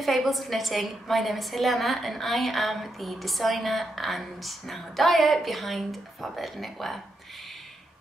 the Fabels of Knitting. My name is Helene and I am the designer and now dyer behind Fabel Knitwear.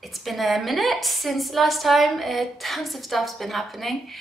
It's been a minute since last time, uh, tons of stuff's been happening.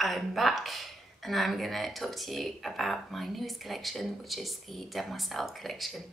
I'm back and I'm gonna talk to you about my newest collection, which is the Demoiselle collection.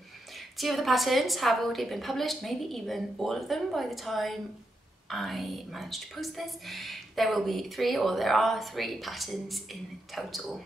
Two of the patterns have already been published, maybe even all of them by the time I managed to post this. There will be three, or there are three patterns in total.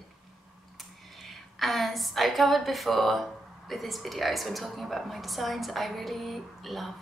As I've covered before with this video, so when talking about my designs, I really love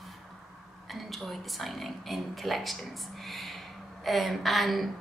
and enjoy designing in collections. Um, and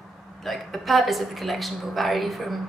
like the purpose of the collection will vary from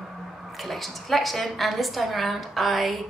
collection to collection. And this time around, I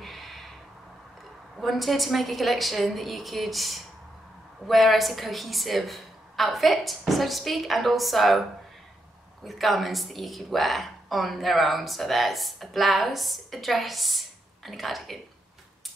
wanted to make a collection that you could wear as a cohesive outfit, so to speak, and also with garments that you could wear on their own. So there's a blouse, a dress, and a cardigan.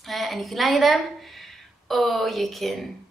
Uh, and you can layer them, or you can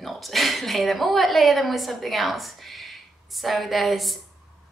not layer them, or layer them with something else. So there's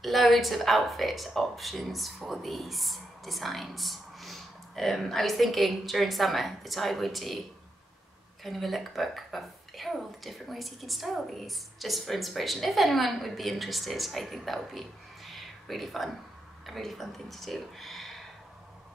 loads of outfit options for these designs. Um, I was thinking during summer that I would do kind of a lookbook of here are all the different ways you can style these, just for inspiration. If anyone would be interested, I think that would be really fun, a really fun thing to do.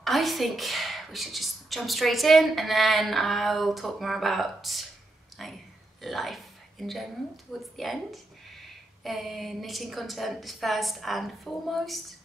I think we should just jump straight in and then I'll talk more about like, life in general towards the end. Uh, knitting content first and foremost.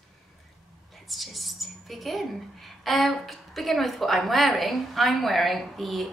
Let's just begin. Uh, begin with what I'm wearing. I'm wearing the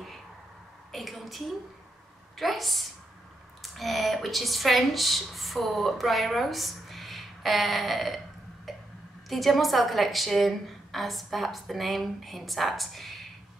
Eglantine dress, uh, which is French for Briar Rose. The Demoiselle collection, as perhaps the name hints at,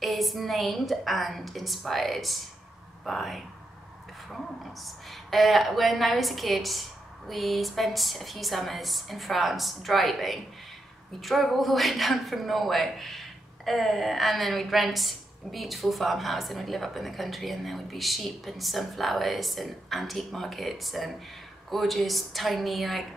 is named and inspired by France. Uh, when I was a kid, we spent a few summers in France driving. We drove all the way down from Norway uh, and then we'd rent beautiful farmhouse and we'd live up in the country and there would be sheep and sunflowers and antique markets and gorgeous tiny like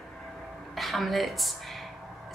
hamlets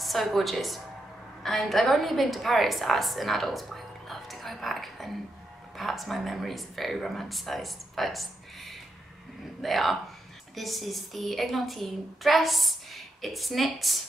so gorgeous and I've only been to Paris as an adult but I would love to go back and perhaps my memories are very romanticized but they are this is the Eglantine dress it's knit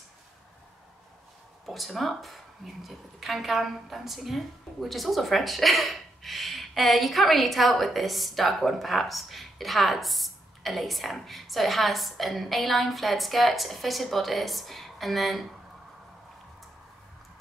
bottom up I'm to do the can-can dancing here, which is also French. uh, you can't really tell with this dark one, perhaps. It has a lace hem. So it has an A-line flared skirt, a fitted bodice, and then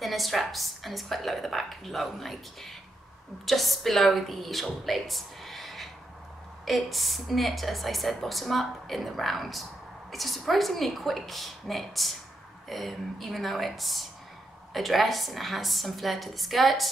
thinner straps, and it's quite low at the back, low, like just below the shoulder blades. It's knit, as I said, bottom up in the round. It's a surprisingly quick knit, um, even though it's a dress and it has some flare to the skirt.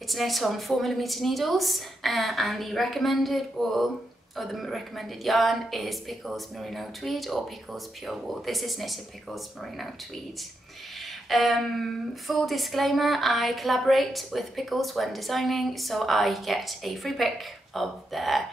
It's knit on 4mm needles uh, and the recommended wool or the recommended yarn is Pickles Merino Tweed or Pickles Pure Wool. This is knitted Pickles Merino Tweed. Um, full disclaimer, I collaborate with Pickles when designing, so I get a free pick of their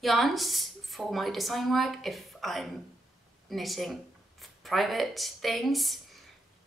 yarns for my design work if I'm knitting private things.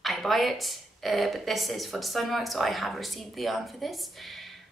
I buy it uh, but this is for design work, so I have received the yarn for this.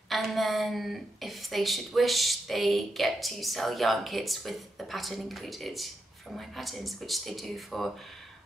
And then if they should wish, they get to sell yarn kits with the pattern included from my patterns, which they do for,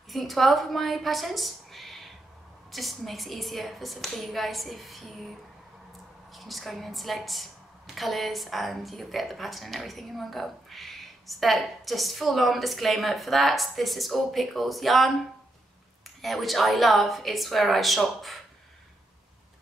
I think 12 of my patterns. Just makes it easier for, for you guys if you, you can just go in and select colours and you'll get the pattern and everything in one go. So that just full on disclaimer for that. This is all Pickles yarn uh, which I love. It's where I shop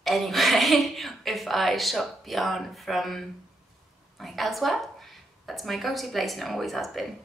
anyway. if I shop yarn from like elsewhere, that's my go-to place and it always has been.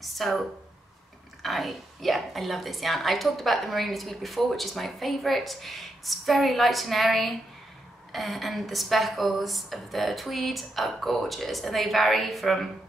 So I, yeah, I love this yarn. I've talked about the merino tweed before, which is my favorite. It's very light and airy. Uh, and the speckles of the tweed are gorgeous and they vary from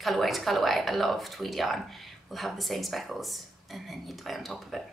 colorway to colorway. A lot of tweed yarn will have the same speckles and then you dye on top of it.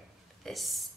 This,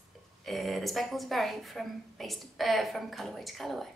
uh, the speckles vary from, based, uh, from colorway to colorway.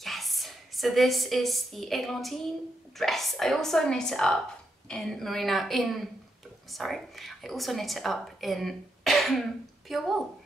Yes, so this is the Eglantine dress. I also knit it up in merino, in, sorry, I also knit it up in pure wool.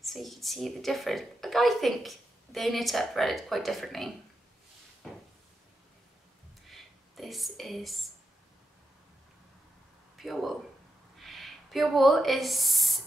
So you can see the difference. Like I think they knit up Reddit quite differently. This is pure wool. Pure wool is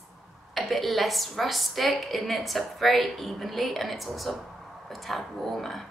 a bit less rustic, it knits up very evenly and it's also a tad warmer.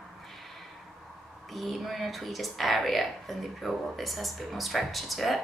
The merino tweed is airier than the pure wool, this has a bit more structure to it.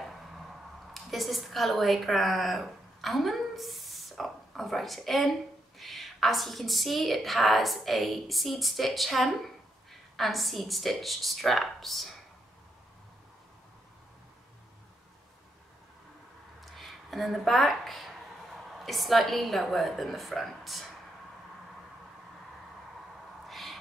This is the colorway Grau Almonds, oh, I'll write it in. As you can see, it has a seed stitch hem and seed stitch straps. And then the back is slightly lower than the front.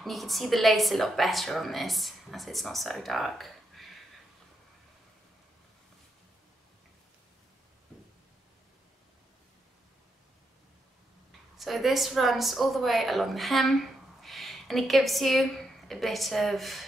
And you can see the lace a lot better on this as it's not so dark. So this runs all the way along the hem and it gives you a bit of,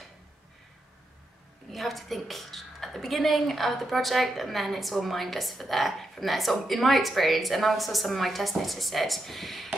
you have to think at the beginning of the project and then it's all mindless for there from there. So in my experience, and also some of my test knitters said,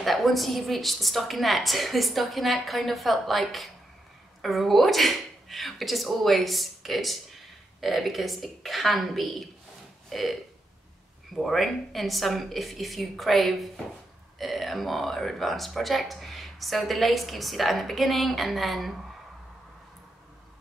that once you reach the stockinette, the stockinette kind of felt like a reward, which is always good uh, because it can be uh, boring in some, if, if you crave a more advanced project. So the lace gives you that in the beginning and then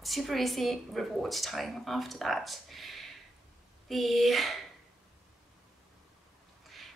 super easy reward time after that. The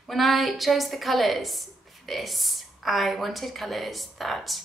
When I chose the colours for this, I wanted colours that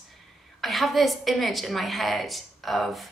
I have this image in my head of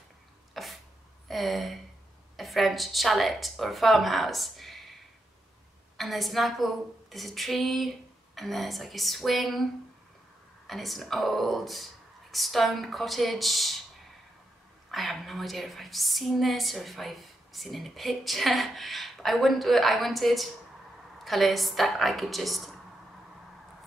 a, uh, a French chalet or a farmhouse and there's an apple, there's a tree, and there's like a swing and it's an old like stone cottage. I have no idea if I've seen this or if I've seen in a picture. but I wanted, I wanted colours that I could just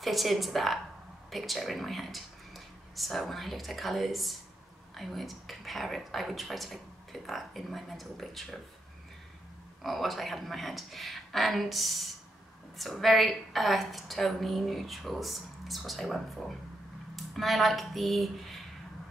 fit into that picture in my head. So when I looked at colours, I would compare it. I would try to like put that in my mental picture of well, what I had in my head. And sort of very earth tony neutrals is what I went for. And I like the,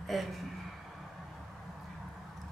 um,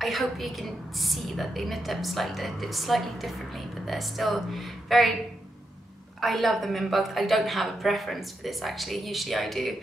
I hope you can see that they knit up slightly, slightly differently, but they're still very, I love them in both. I don't have a preference for this actually, usually I do,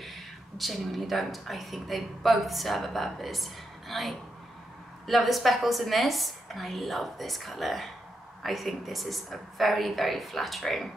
genuinely don't. I think they both serve a purpose. And I love the speckles in this, and I love this colour. I think this is a very, very flattering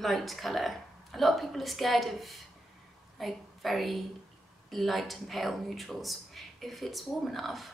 light colour. A lot of people are scared of like very light and pale neutrals. If it's warm enough,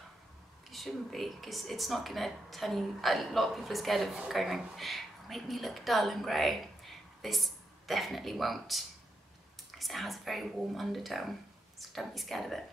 you shouldn't be because it's not going to turn you, a lot of people are scared of going make me look dull and grey. This definitely won't because it has a very warm undertone, so don't be scared of it.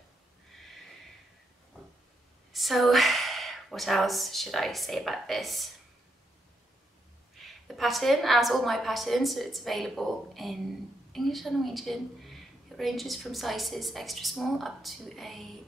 So what else should I say about this? The pattern, as all my patterns, so it's available in English and Norwegian. It ranges from sizes extra small up to a,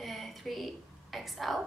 a 3XL.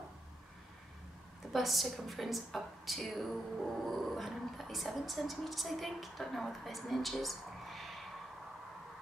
The bust circumference up to 137 centimeters, I think. Don't know what that is in inches.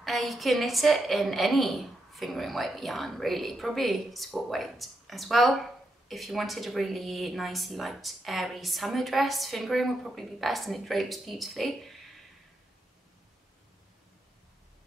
Uh, you can knit it in any fingering weight yarn, really, probably sport weight as well if you wanted a really nice, light, airy summer dress, fingering would probably be best and it drapes beautifully.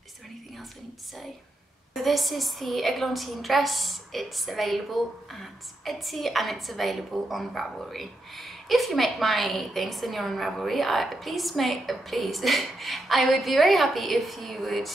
Is there anything else I need to say? So this is the Eglantine dress. It's available at Etsy and it's available on Ravelry. If you make my things and you're on Ravelry, I, please make, please, I would be very happy if you would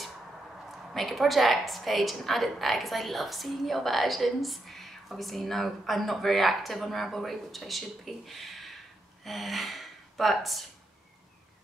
make a project page and add it there because I love seeing your versions obviously you know I'm not very active on Ravelry, which I should be. Uh, but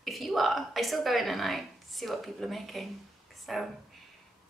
if you are, I still go in and I see what people are making. So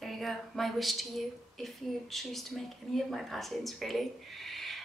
there you go, my wish to you, if you choose to make any of my patterns really.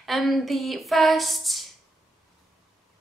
Um, the first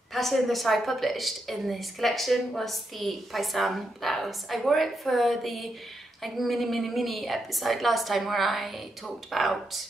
pattern that I published in this collection was the Paysanne blouse. I wore it for the like mini mini mini episode last time where I talked about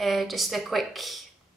uh, just a quick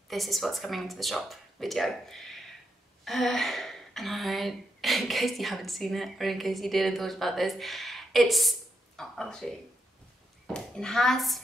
this is what's coming into the shop video uh, and I in case you haven't seen it or in case you didn't thought about this, it's, I'll show you. It has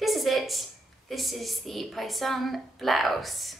This is it. This is the Paysanne blouse.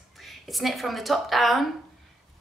It's knit from the top down,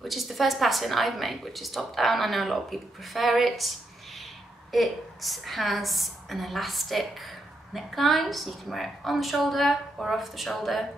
which is the first pattern I've made, which is top down. I know a lot of people prefer it. It has an elastic neckline, so you can wear it on the shoulder or off the shoulder.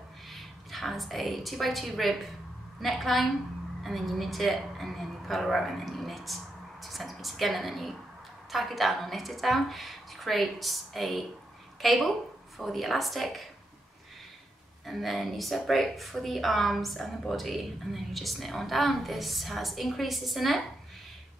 It has a two by two rib neckline, and then you knit it, and then you pull around, and then you knit two centimeters again, and then you tack it down or knit it down to create a cable for the elastic and then you separate for the arms and the body and then you just knit on down. This has increases in it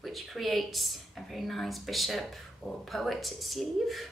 which creates a very nice bishop or poet sleeve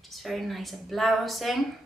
which is very nice and blousing.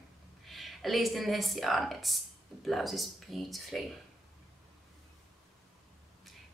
At least in this yarn it's the blouses beautifully.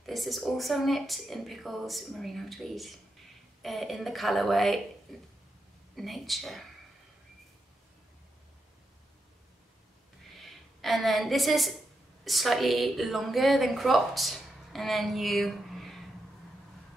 This is also knit in Pickles Merino Tweed uh, in the colourway Nature. And then this is slightly longer than cropped. And then you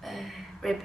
uh, rib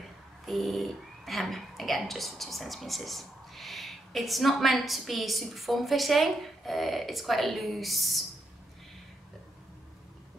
the hem again, just for two centimeters. It's not meant to be super form fitting. Uh, it's quite a loose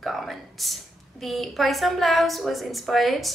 garment. The Paysanne blouse was inspired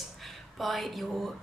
by your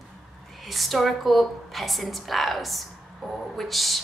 historical peasant blouse, or which,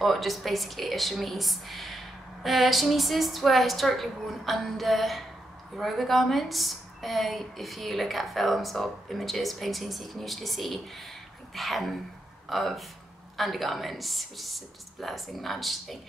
or just basically a chemise uh, chemises were historically worn under robe garments. Uh, if you look at films or images, paintings, you can usually see like, the hem of undergarments, which is just a blousing nudge thing,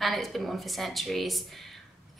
and it's been worn for centuries.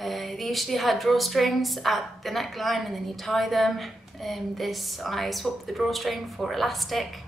Uh, they usually had drawstrings at the neckline and then you tie them. Um, this, I swapped the drawstring for elastic,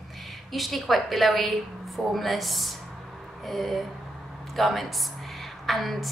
usually quite billowy, formless uh, garments. And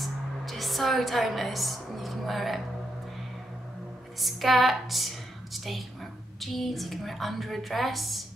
just so timeless and you can wear it with a skirt, today you can wear jeans, you can wear it under a dress.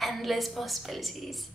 Endless possibilities.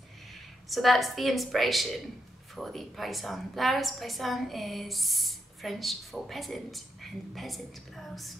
So that's the inspiration for the paysanne blouse. Paysanne is French for peasant and peasant blouse.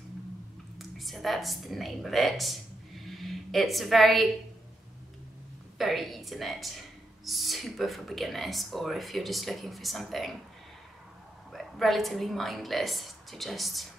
So that's the name of it. It's very, very easy knit super for beginners or if you're just looking for something relatively mindless to just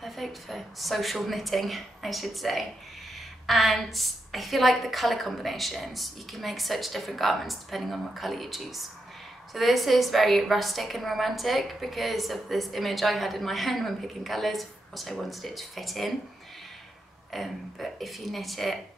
perfect for social knitting I should say. And I feel like the colour combinations you can make such different garments depending on what colour you choose. So this is very rustic and romantic because of this image I had in my head when picking colours what I wanted it to fit in. Um, but if you knit it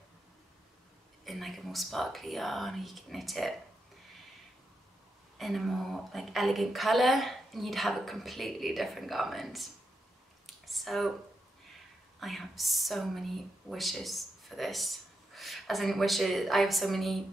in like a more sparkly yarn you can knit it in a more like elegant colour and you'd have a completely different garment. So I have so many wishes for this. As in wishes, I have so many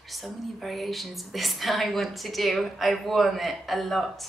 there's so many variations of this that I want to do. I've worn it a lot.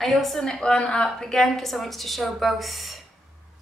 I also knit one up again because I wanted to show both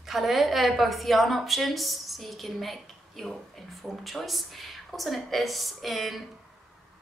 colour, uh, both yarn options, so you can make your informed choice. Also knit this in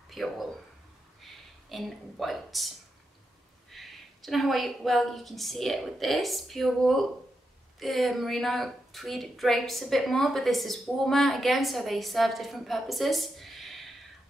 pure wool, in white. Don't know how well you can see it with this, pure wool, merino tweed drapes a bit more, but this is warmer again, so they serve different purposes.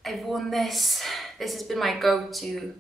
I've worn this, this has been my go-to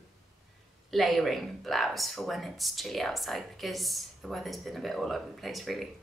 layering blouse for when it's chilly outside because the weather's been a bit all over the place really.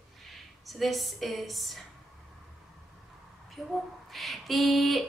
So this is The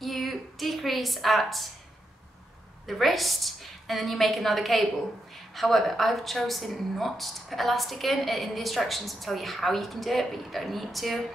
you decrease at the wrist and then you make another cable. However, I've chosen not to put elastic in. In the instructions will tell you how you can do it, but you don't need to.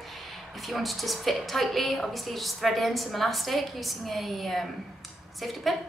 If you want to just fit it tightly, obviously just thread in some elastic using a um, safety pin.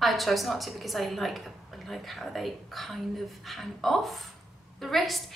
I chose not to because I like I like how they kind of hang off the wrist.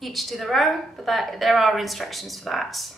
Each to their own, but that there are instructions for that.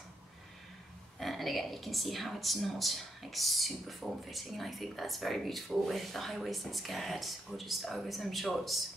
Uh, and again, you can see how it's not like super form fitting, and I think that's very beautiful with a high waisted skirt or just over some shorts.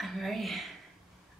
I'm very,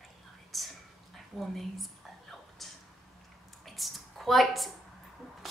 I love it. I've worn these a lot. It's quite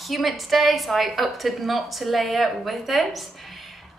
humid today, so I opted not to layer with it.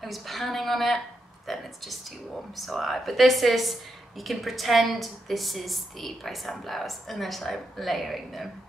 I was planning on it, then it's just too warm, so I, but this is, you can pretend this is the paysanne blouse unless I'm layering them.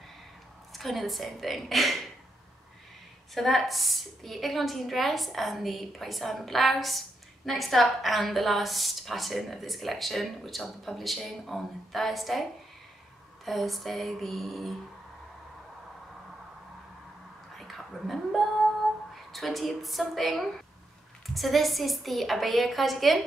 It's kind of the same thing. so that's the eglantine dress and the paysanne blouse. Next up, and the last pattern of this collection, which I'll be publishing on Thursday. Thursday the I can't remember 20th something so this is the abeilles cardigan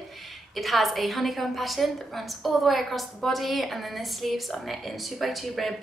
it has a honeycomb pattern that runs all the way across the body and then the sleeves are knit in 2 by 2 rib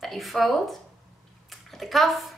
that you fold at the cuff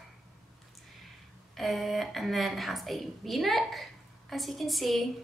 uh, and then has a v-neck as you can see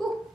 Ooh.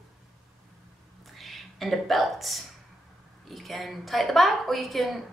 and a belt you can tie the back or you can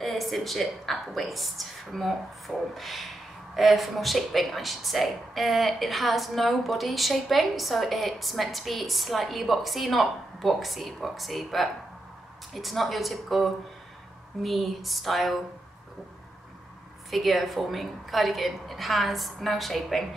uh, cinch it at the waist for more form. Uh, for more shaping I should say. Uh, it has no body shaping so it's meant to be slightly boxy, not boxy boxy but it's not your typical me style figure forming cardigan. It has no shaping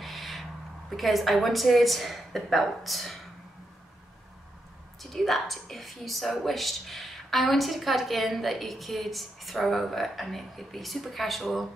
because I wanted the belt to do that if you so wished. I wanted a cardigan that you could throw over and it could be super casual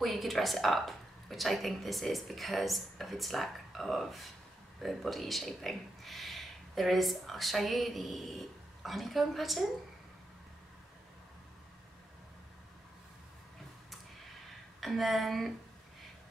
or you could dress it up, which I think this is because of its lack of body shaping. There is, I'll show you the honeycomb pattern. And then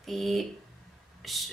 the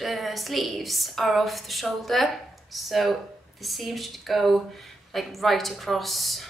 uh, sleeves are off the shoulder, so the seam should go like right across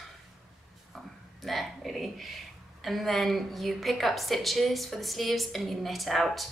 there really and then you pick up stitches for the sleeves and you knit out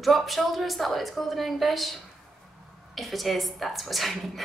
drop shoulder is that what it's called in English? If it is that's what I mean.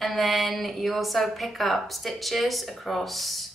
And then you also pick up stitches across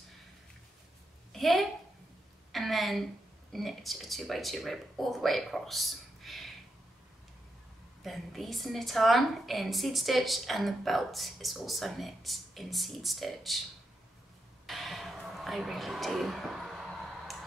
here and then knit a two by two rib all the way across. Then these knit on in seed stitch and the belt is also knit in seed stitch. I really do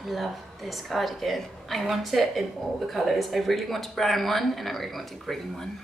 love this cardigan. I want it in all the colours. I really want a brown one and I really want a green one.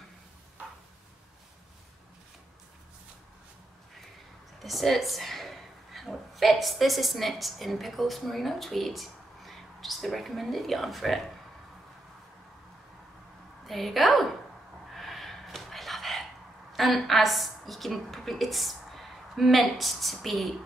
This is how it fits. This is knit in Pickles Merino Tweed, which is the recommended yarn for it. There you go I love it. and as you can probably it's meant to be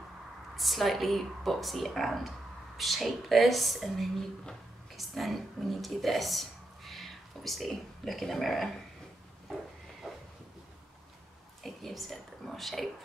slightly boxy and shapeless and then you because then when you do this. Obviously look in the mirror. It gives it a bit more shape.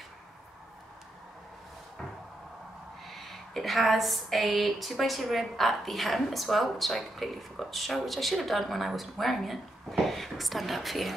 It has a 2 by 2 rib at the hem as well which I completely forgot to show which I should have done when I wasn't wearing it. I'll stand up for you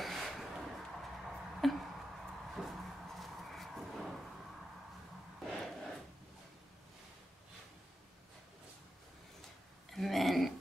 then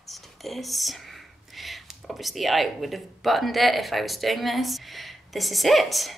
let's do this. Obviously I would have buttoned it if I was doing this. This is it.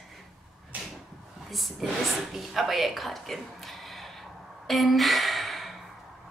This, is the Abeilles cardigan. In,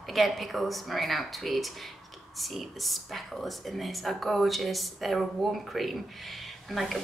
again, Pickles Merino Tweed. You can see the speckles in this are gorgeous. They're a warm cream and like a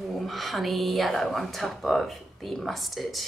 warm honey yellow on top of the mustard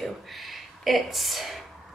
do. It's,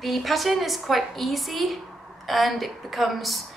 the pattern is quite easy and it becomes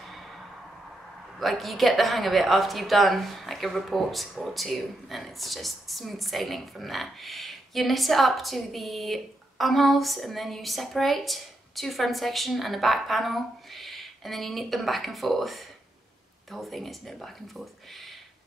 like you get the hang of it after you've done like a report or two and it's just smooth sailing from there. You knit it up to the armholes and then you separate two front section and a back panel and then you knit them back and forth. The whole thing is knit back and forth.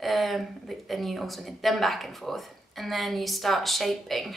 Um, but then you also knit them back and forth and then you start shaping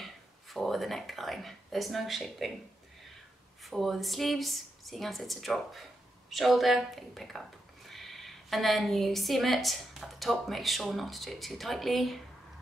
for the neckline. There's no shaping. For the sleeves, seeing as it's a drop shoulder that you pick up. And then you seam it at the top, make sure not to do it too tightly,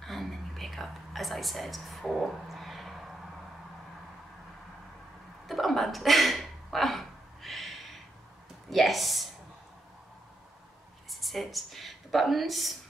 and then you pick up, as I said, for the band. wow. Yes. This is it. The buttons,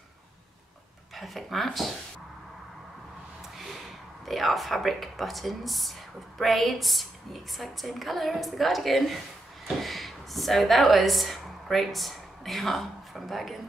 perfect match. They are fabric buttons with braids in the exact same colour as the cardigan. So that was great. They are from Bergen.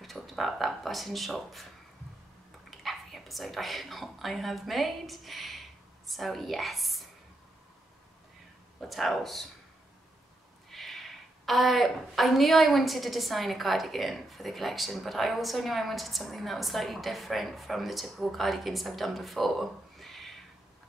We've talked about that button shop every episode I, I have made. So yes. What else? I, I knew I wanted to design a cardigan for the collection, but I also knew I wanted something that was slightly different from the typical cardigans I've done before.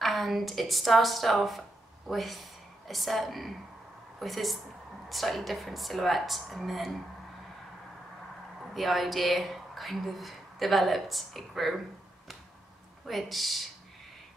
And it started off with a certain, with this slightly different silhouette, and then the idea kind of developed, it grew, which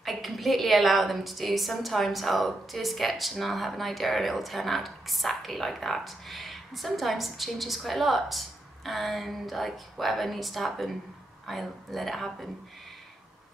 I completely allow them to do. Sometimes I'll do a sketch and I'll have an idea and it'll turn out exactly like that. And sometimes it changes quite a lot and like whatever needs to happen, I'll let it happen.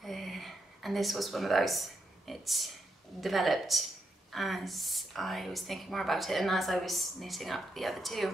Uh, and this was one of those. It developed as I was thinking more about it and as I was knitting up the other two.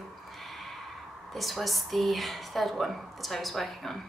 This was the third one that I was working on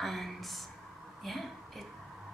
and yeah,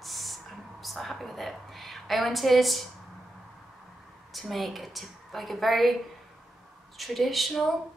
it's so happy with it. I wanted to make a like a very traditional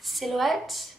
silhouette.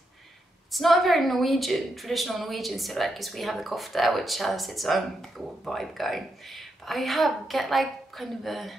It's not a very Norwegian, traditional Norwegian silhouette because we have the kofta which has its own vibe going. But I have, get like kind of a,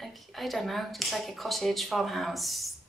like I don't know, just like a cottage farmhouse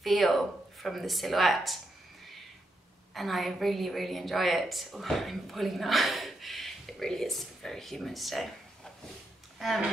feel from the silhouette. And I really, really enjoy it. Oh, I'm pulling now. it really is very humid today. Um,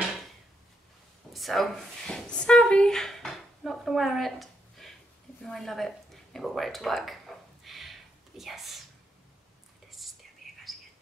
so, sorry, not gonna wear it. No, I love it. Maybe I'll wear it to work. But yes, this is the cardigan.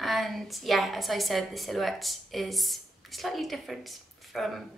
And yeah, as I said, the silhouette is slightly different from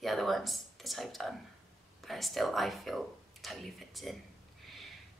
the other ones that I've done, but still I feel totally fits in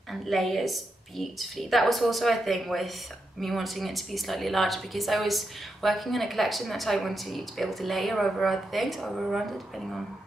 and layers beautifully. That was also a thing with me wanting it to be slightly larger because I was working in a collection that I wanted to be able to layer over other things, over or under, depending on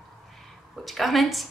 which garment.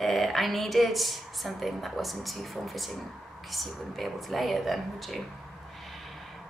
Uh, I needed something that wasn't too form-fitting because you wouldn't be able to layer then, would you?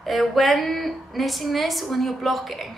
Uh, when knitting this, when you're blocking,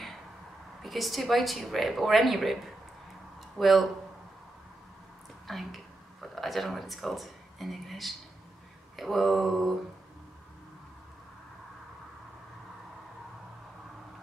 because 2 by 2 rib, or any rib, will, I, think, I don't know what it's called in English, it will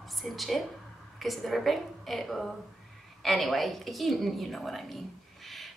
cinch it because of the ribbing. It will, anyway, you, you know what I mean.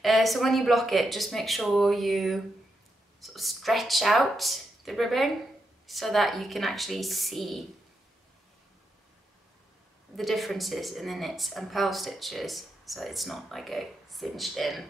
Uh, so when you block it, just make sure you sort of stretch out the ribbing so that you can actually see the differences in the knits and purl stitches so it's not like a cinched in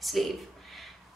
sleeve.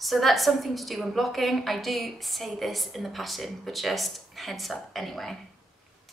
So that's something to do when blocking. I do say this in the pattern, but just heads up anyway.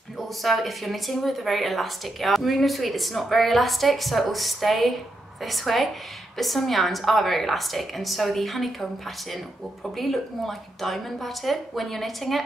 And also, if you're knitting with a very elastic yarn, Merino Tweed is not very elastic, so it will stay this way. But some yarns are very elastic, and so the honeycomb pattern will probably look more like a diamond pattern when you're knitting it.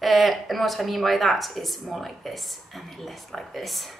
Uh, and what I mean by that is more like this and less like this.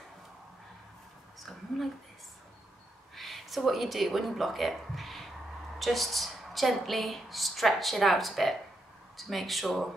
So more like this. So what you do when you block it, just gently stretch it out a bit to make sure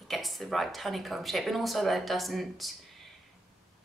it gets the right honeycomb shape and also that it doesn't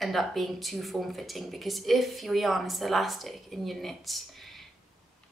end up being too form-fitting because if your yarn is elastic in your knit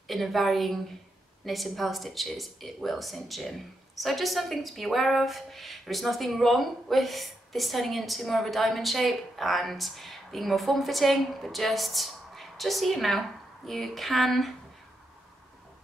in a varying knit and purl stitches it will cinch in. So just something to be aware of. There is nothing wrong with this turning into more of a diamond shape and being more form-fitting but just just so you know you can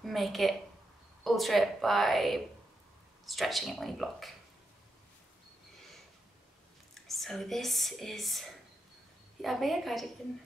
make it alter it by stretching it when you block. So this is the Abeilles cardigan.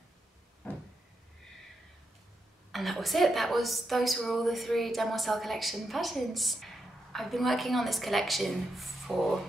And that was it. That was those were all the three Demoiselle collection patterns. I've been working on this collection for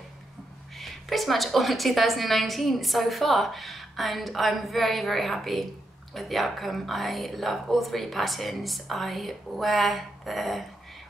pretty much all of 2019 so far and I'm very very happy with the outcome. I love all three patterns. I wear the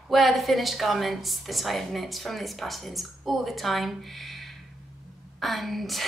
wear the finished garments I have knit from these patterns all the time and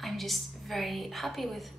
I'm just very happy with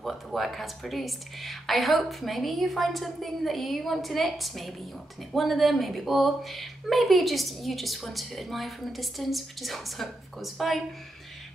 what the work has produced. I hope maybe you find something that you want to knit. Maybe you want to knit one of them, maybe all. Maybe just you just want to admire from a distance, which is also of course fine.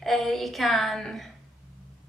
Uh, you can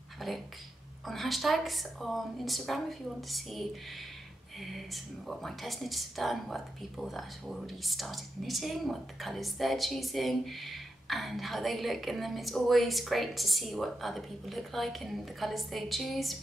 have a look on hashtags on Instagram if you want to see what my test knitters have done, what the people that have already started knitting, what the colours they're choosing, and how they look in them. It's always great to see what other people look like and the colours they choose.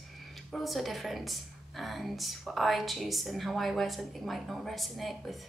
We're also different, and what I choose and how I wear something might not resonate with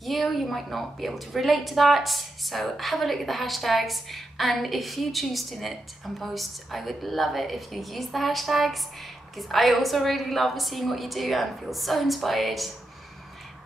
you, you might not be able to relate to that. So have a look at the hashtags and if you choose to knit and post, I would love it if you use the hashtags because I also really love seeing what you do and feel so inspired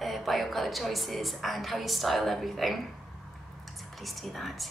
uh, by your colour choices and how you style everything. So please do that.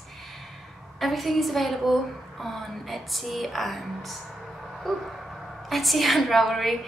Everything is available on Etsy and ooh, Etsy and Ravelry.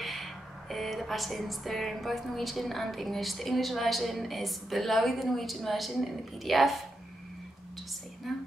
Uh, the patterns, they're in both Norwegian and English. The English version is below the Norwegian version in the PDF, just so you know.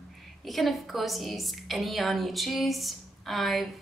You can of course use any yarn you choose. I've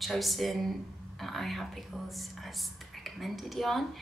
chosen, I have pickles as the recommended yarn,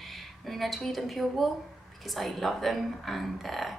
Merino Tweed and Pure Wool, because I love them and they're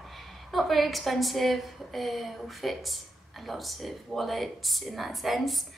not very expensive, uh, will fit a lot of wallets in that sense,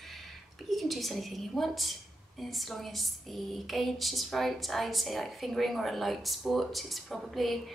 but you can choose anything you want as long as the gauge is right. I'd say like fingering or a light sport is probably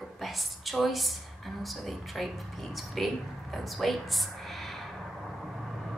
your best choice. And also they drape beautifully those weights.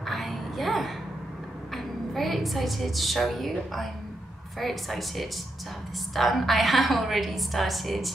I, yeah, very excited to show you. I'm very excited to have this done. I have already started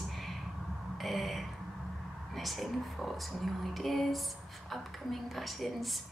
uh, knitting for some new ideas for upcoming patterns.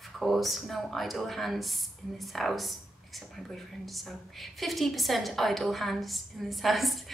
Of course, no idle hands in this house except my boyfriend. So 50% idle hands in this house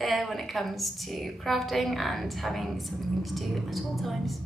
uh, when it comes to crafting and having something to do at all times.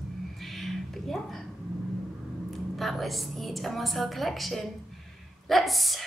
But yeah, that was the Demoiselle collection. Let's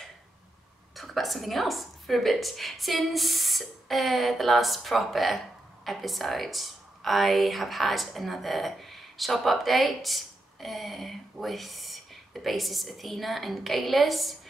talk about something else for a bit. Since uh, the last proper episode, I have had another shop update uh, with the basis Athena and Galis.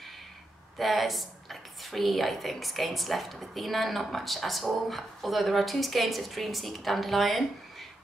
There's like three, I think, skeins left of Athena, not much at all. Although there are two skeins of Dreamseeker Dandelion,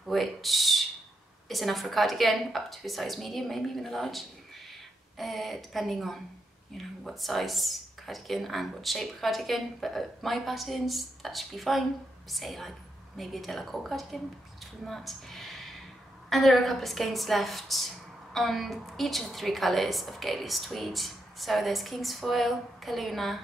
which is enough for a cardigan, up to a size medium, maybe even a large, uh, depending on, you know, what size cardigan and what shape cardigan. But my patterns, that should be fine. Say like maybe a Delacour cardigan, than that. And there are a couple of skeins left on each of the three colours of Galis Tweed. So there's Kingsfoil, Kaluna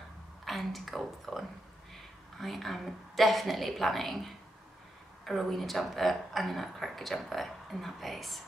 and Goldthorn. I am definitely planning a Rowena jumper and a Nutcracker jumper in that base.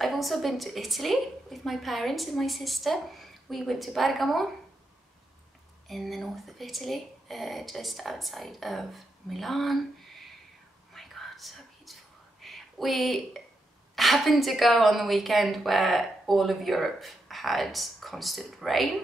I've also been to Italy with my parents and my sister. We went to Bergamo in the north of Italy, uh, just outside of Milan. Oh my god, so beautiful. We happened to go on the weekend where all of Europe had constant rain.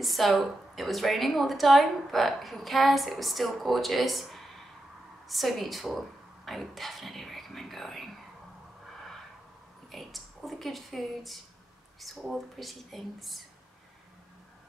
So it was raining all the time, but who cares? It was still gorgeous. So beautiful. I would definitely recommend going. We ate all the good food, we saw all the pretty things.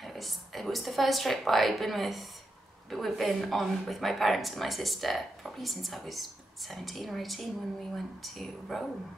It was it was the first trip I'd been with we've been on with my parents and my sister probably since I was 17 or 18 when we went to Rome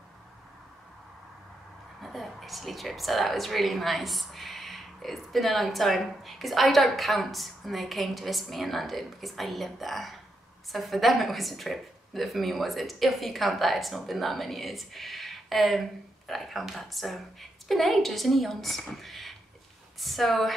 another Italy trip, so that was really nice. It's been a long time because I don't count when they came to visit me in London because I live there. So for them it was a trip, but for me it wasn't. If you count that, it's not been that many years. Um, but I count that, so it's been ages and eons. So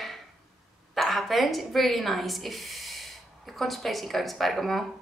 that happened, really nice. If you're contemplating going to Bergamo,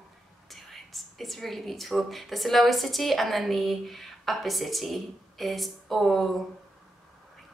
do it. It's really beautiful. There's the lower city and then the upper city is all,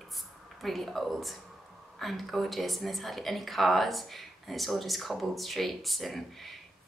it's really old and gorgeous and there's hardly any cars and it's all just cobbled streets and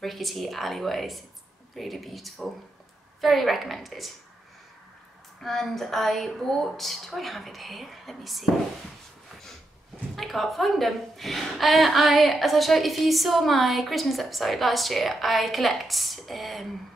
rickety alleyways. It's really beautiful. Very recommended. And I bought, do I have it here? Let me see. I can't find them. Uh, I, as I showed, if you saw my Christmas episode last year, I collect um,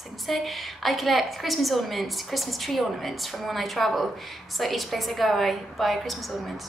was I going to say? I collect Christmas ornaments, Christmas tree ornaments from when I travel. So each place I go, I buy a Christmas ornament.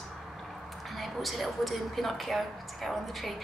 And I bought a little wooden Pinocchio to go on the tree.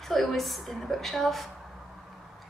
I thought it was in the bookshelf.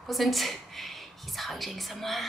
It wasn't. He's hiding somewhere.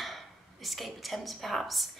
Escape attempt, perhaps.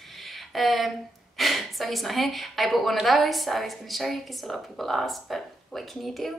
Um, so he's not here. I bought one of those, so I was going to show you because a lot of people ask, but what can you do?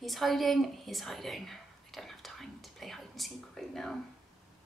He's hiding, he's hiding. I don't have time to play hide and seek right now.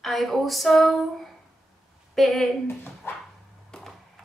I've also been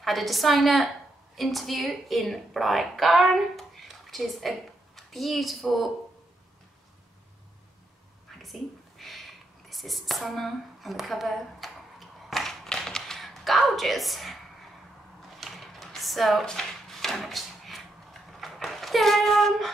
had a designer interview in Bright Garn, which is a beautiful magazine. This is Sana on the cover. Gorgeous. So, there I am.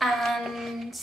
And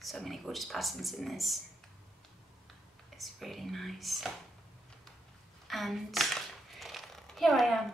So many gorgeous patterns in this. It's really nice. And here I am.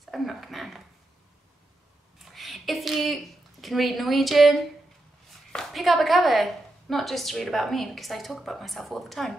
So I'm not gonna. If you can read Norwegian, pick up a cover. Not just to read about me, because I talk about myself all the time,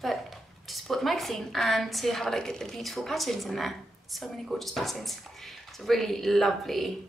but to support the magazine and to have a look at the beautiful patterns in there. So many gorgeous patterns. It's a really lovely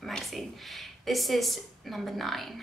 magazine. This is number nine,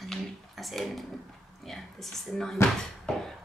and as in, yeah, this is the ninth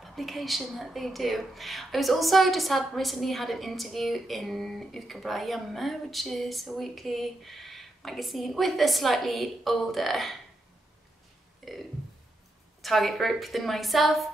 publication that they do. I was also just had recently had an interview in Hjemmet, which is a weekly magazine with a slightly older target group than myself.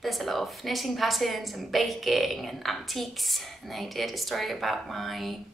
There's a lot of knitting patterns and baking and antiques, and they did a story about my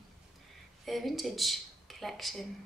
uh, vintage collection.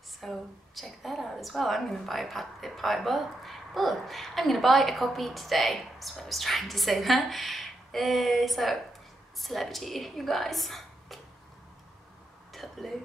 So check that out as well. I'm going to buy a a pie well, well, I'm going to buy a copy today. That's what I was trying to say there. Uh, so celebrity, you guys. Totally.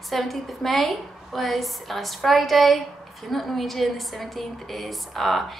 17th of May was last Friday. You're not Norwegian, the 17th is our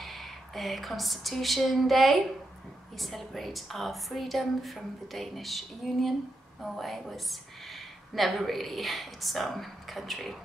uh, Constitution Day. We celebrate our freedom from the Danish Union. Norway was never really its own country,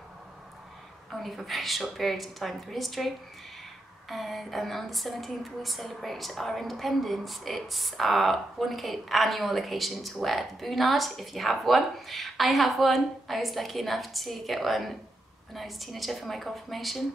only for very short periods of time through history. And, and on the 17th we celebrate our independence. It's our one annual occasion to wear the bunad, if you have one. I have one. I was lucky enough to get one when I was a teenager for my confirmation.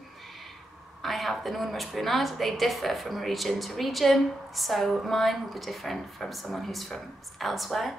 I have the Nordmørs bunad. They differ from region to region, so mine will be different from someone who's from elsewhere.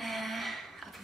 Uh,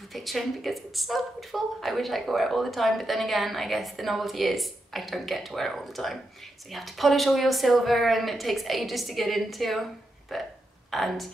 a picture in because it's so beautiful. I wish I could wear it all the time, but then again, I guess the novelty is I don't get to wear it all the time. So you have to polish all your silver and it takes ages to get into. But, and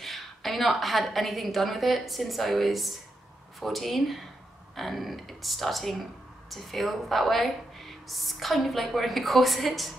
I've not had anything done with it since I was 14 and it's starting to feel that way. It's kind of like wearing a corset.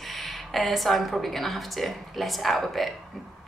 Uh, so I'm probably gonna have to let it out a bit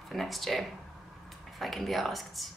for next year if I can be asked.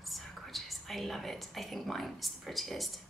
It's so gorgeous. I love it. I think mine is the prettiest.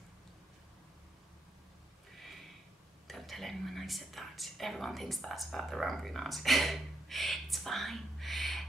Don't tell anyone I said that. Everyone thinks that's about the Rambunat. it's fine.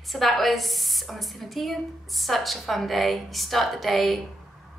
So that was on the 17th. Such a fun day. You start the day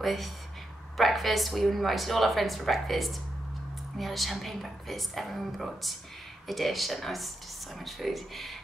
with breakfast. We invited all our friends for breakfast. We had a champagne breakfast. Everyone brought a dish and there was just so much food.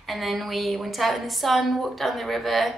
And then we went out in the sun, walked down the river,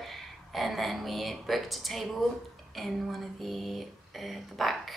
and then we booked a table in one of the uh, the back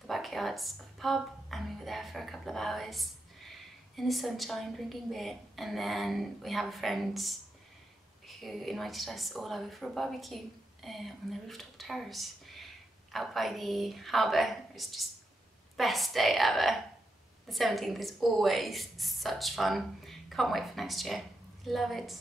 the backyards of a pub and we were there for a couple of hours in the sunshine drinking beer and then we have a friend who invited us all over for a barbecue uh, on the rooftop terrace out by the harbour. It was just best day ever. The 17th is always such fun. Can't wait for next year. Love it.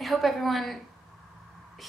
I hope everyone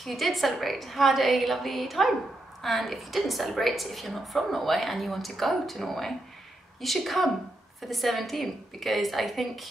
who did celebrate had a lovely time. And if you didn't celebrate, if you're not from Norway and you want to go to Norway, you should come for the 17th because I think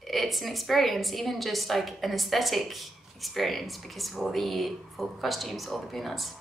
it's an experience, even just like an aesthetic experience because of all the full costumes, all the bunads,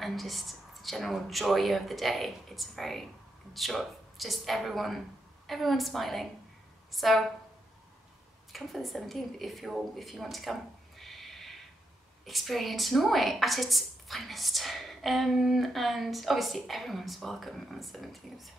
and just the general joy of the day. It's a very joy, just everyone, everyone smiling. So come for the 17th if you if you want to come experience Norway at its finest. Um, and obviously everyone's welcome on the 17th.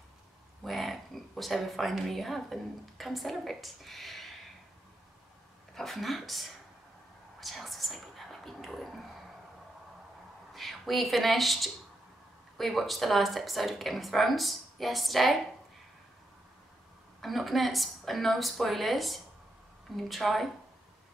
wear whatever finery you have and come celebrate. Apart from that, what else has I been, have I been doing? We finished, we watched the last episode of Game of Thrones yesterday. I'm not gonna, no spoilers, I'm gonna try.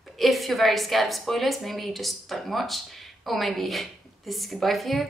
But if you're very scared of spoilers, maybe just don't watch, or maybe this is goodbye for you.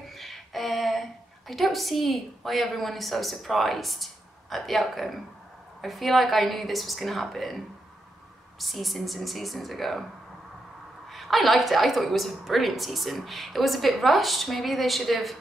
Uh, I don't see why everyone is so surprised at the outcome. I feel like I knew this was gonna happen seasons and seasons ago. I liked it, I thought it was a brilliant season. It was a bit rushed, maybe they should have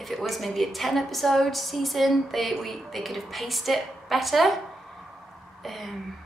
if it was maybe a 10 episode season, they we they could have paced it better. Um,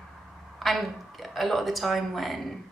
I'm a lot of the time when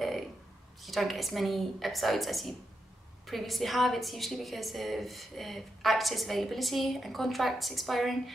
uh, you don't get as many episodes as you previously have, it's usually because of uh, actors' availability and contracts expiring.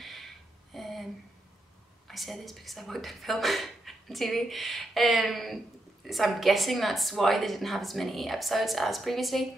Um, I say this because I worked in film and TV. Um, so I'm guessing that's why they didn't have as many episodes as previously.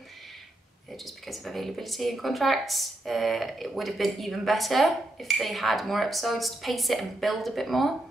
Uh, just because of availability and contracts. Uh, it would have been even better if they had more episodes to pace it and build a bit more.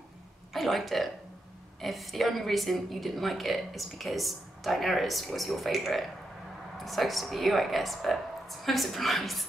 I liked it. If the only reason you didn't like it is because Daenerys was your favourite, it sucks to be you, I guess, but it's no surprise.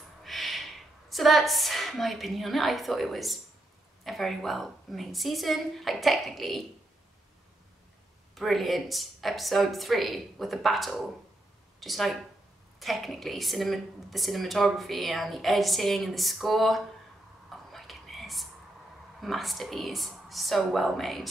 So that's my opinion on it. I thought it was a very well made season. Like, technically, brilliant episode three with the battle. Just like technically cinema, the cinematography and the editing and the score. Oh my goodness, masterpiece, so well made.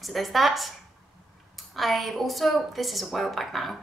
So there's that. I've also, this is a while back now,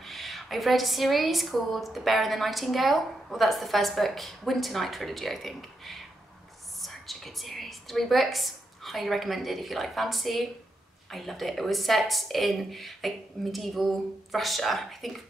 I read a series called The Bear and the Nightingale. Well, that's the first book, Winter Night Trilogy, I think. Such a good series. Three books, highly recommended if you like fantasy. I loved it. It was set in like medieval Russia, I think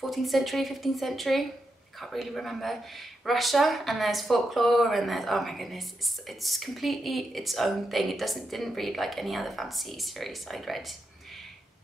14th century, 15th century. I can't really remember. Russia, and there's folklore, and there's oh my goodness, it's, it's completely its own thing. It doesn't didn't read like any other fantasy series I'd read.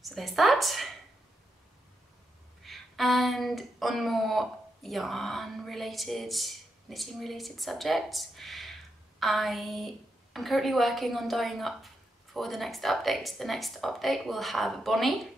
So there's that. And on more yarn related, knitting related subjects, I am currently working on dyeing up for the next update. The next update will have Bonnie,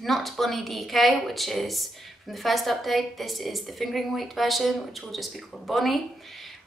not Bonnie DK, which is from the first update. This is the fingering weight version, which will just be called Bonnie,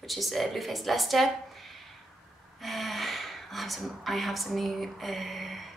which is uh, Blue-Faced Leicester. Uh, I have some, I have some new uh,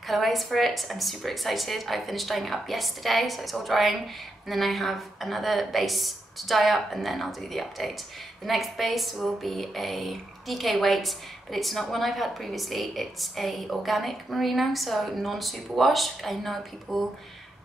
colorways for it. I'm super excited. I finished dyeing it up yesterday, so it's all drying. And then I have another base to dye up and then I'll do the update. The next base will be a DK weight, but it's not one I've had previously. It's a organic merino, so non-superwash. I know people,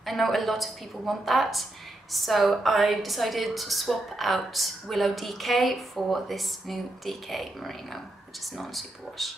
I know a lot of people want that. So I decided to swap out Willow DK for this new DK merino, which is non-superwash.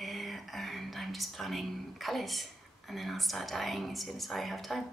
Uh, and I'm just planning colours and then I'll start dyeing as soon as I have time.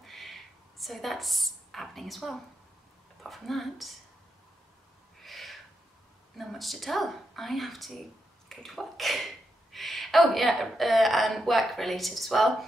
So that's happening as well apart from that, not much to tell. I have to go to work. oh yeah, uh, and work related as well.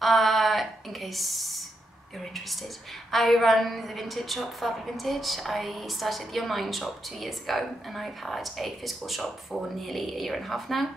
Uh, in case you're interested. I run the vintage shop, Fabry Vintage. I started the online shop two years ago and I've had a physical shop for nearly a year and a half now.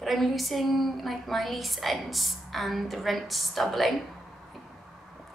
But I'm losing like my lease ends and the rent's doubling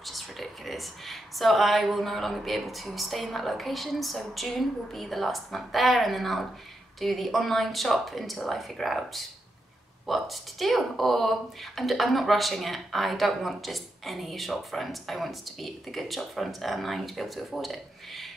which is ridiculous. So I will no longer be able to stay in that location. So June will be the last month there and then I'll do the online shop until I figure out what to do or I'm, I'm not rushing it. I don't want just any shopfront. I want it to be the good shopfront and I need to be able to afford it.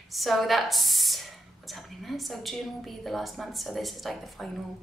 So that's what's happening there. So June will be the last month. So this is like the final,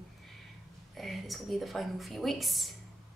uh, this will be the final few weeks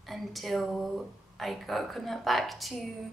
until I go come back to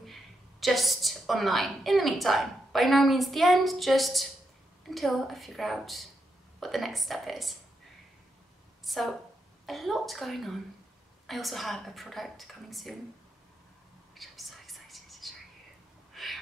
just online in the meantime. By no means the end, just until I figure out what the next step is. So a lot going on. I also have a product coming soon, which I'm so excited to show you.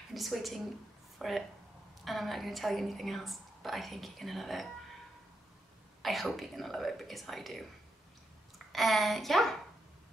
I'm just waiting for it and I'm not going to tell you anything else, but I think you're going to love it. I hope you're going to love it because I do. Uh, yeah,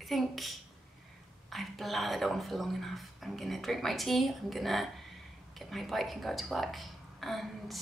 I think I've blathered on for long enough. I'm gonna drink my tea, I'm gonna get my bike and go to work. And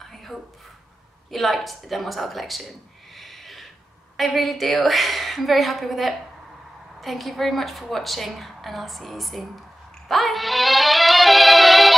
I hope you liked the Demoiselle collection. I really do. I'm very happy with it. Thank you very much for watching and I'll see you soon. Bye!